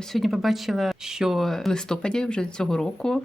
Сьогодні побачила, що в листопаді вже цього року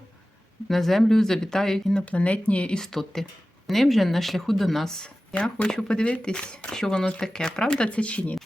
на землю завітають інопланетні істоти. Вони вже на шляху до нас. Я хочу подивитись, що воно таке. Правда це чи ні?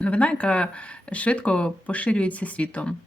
Новина, яка швидко поширюється світом.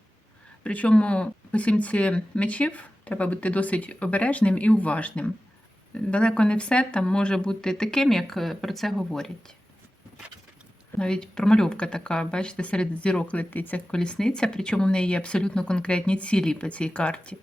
Причому по сімці мечів треба бути досить обережним і уважним. Далеко не все там може бути таким, як про це говорять. Навіть промальовка така, бачите, серед зірок летить ця колісниця, причому в неї є абсолютно конкретні цілі по цій карті.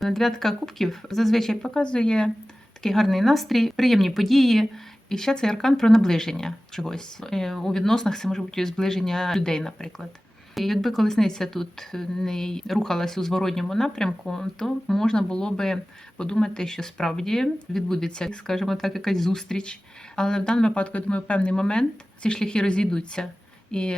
Дев'ятка кубків зазвичай показує такий гарний настрій, приємні події. І ще цей аркан про наближення чогось. Е, У відносинах це може бути зближення людей, наприклад. Якби колесниця тут не рухалась у зворотньому напрямку, то можна було би подумати, що справді відбудеться, скажімо так, якась зустріч. Але в даному випадку, я думаю, певний момент ці шляхи розійдуться, і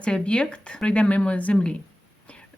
цей об'єкт пройде мимо землі.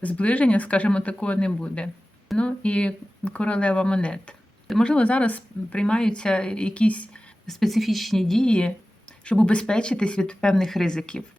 Зближення, скажімо, такого не буде. Ну і королева монет. Можливо, зараз приймаються якісь специфічні дії, щоб убезпечитись від певних ризиків.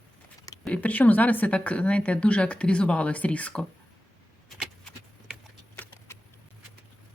І причому зараз це так, знаєте, дуже активізувалось різко.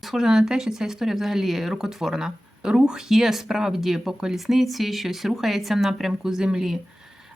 Схоже на те, що ця історія взагалі рукотворна. Рух є справді по колісниці, щось рухається в напрямку Землі,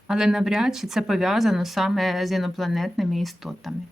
але навряд чи це пов'язано саме з інопланетними істотами.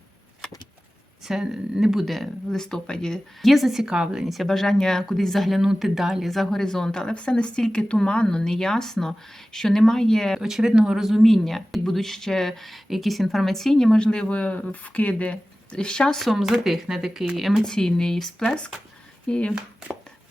Це не буде в листопаді. Є зацікавленість, бажання кудись заглянути далі за горизонт, але все настільки туманно, неясно, що немає очевидного розуміння. Будуть ще якісь інформаційні, можливо, вкиди. З часом затихне такий емоційний всплеск, і,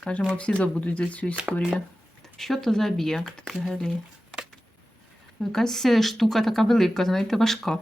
скажімо, всі забудуть за цю історію. Що то за об'єкт взагалі? Якась штука така велика, знаєте, важка.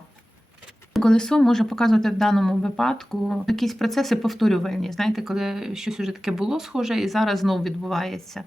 Колесо може показувати в даному випадку якісь процеси повторювальні. Знаєте, коли щось уже таке було схоже і зараз знову відбувається.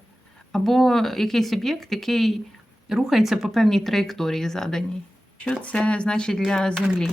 Або якийсь об'єкт, який рухається по певній траєкторії заданій. Що це значить для Землі?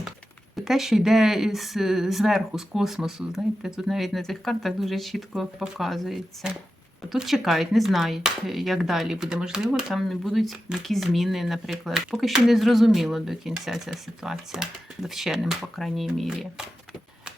Те, що йде з, зверху, з космосу. Знаєте, тут навіть на цих картах дуже чітко показується. Тут чекають, не знають, як далі буде. Можливо, там будуть якісь зміни, наприклад. Поки що не зрозуміло до кінця ця ситуація, вченим, по крайній мірі.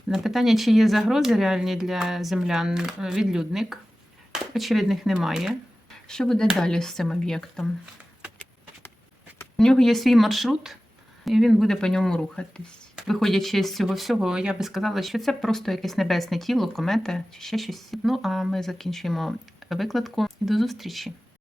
На питання, чи є загрози реальні для землян, відлюдник. Очевидних немає. Що буде далі з цим об'єктом? У нього є свій маршрут, і він буде по ньому рухатись. Виходячи з цього всього, я би сказала, що це просто якесь небесне тіло, комета чи ще щось. Ну а ми закінчуємо викладку і до зустрічі.